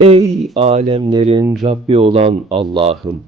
Ey alemlerin Rabbi olan Allah'ım!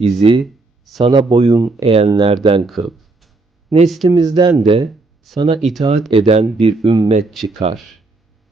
Bizi sana boyun eğenlerden kıl. Neslimizden de sana itaat eden bir ümmet çıkar.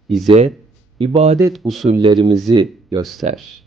Bize ibadet usullerimizi göster.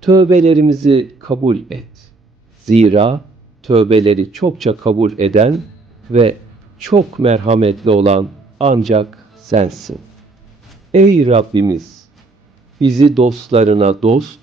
Tövbelerimizi kabul et. Zira tövbeleri çokça kabul eden ve çok merhametli olan ancak sensin. Ey Rabbimiz! Bizi dostlarına dost,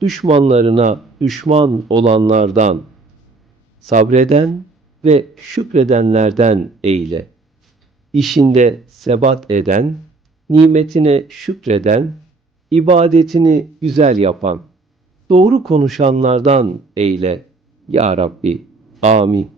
düşmanlarına düşman olanlardan, sabreden ve şükredenlerden eyle. İşinde sebat eden, nimetine şükreden, ibadetini güzel yapan, doğru konuşanlardan eyle. Ya Rabbi. Amin.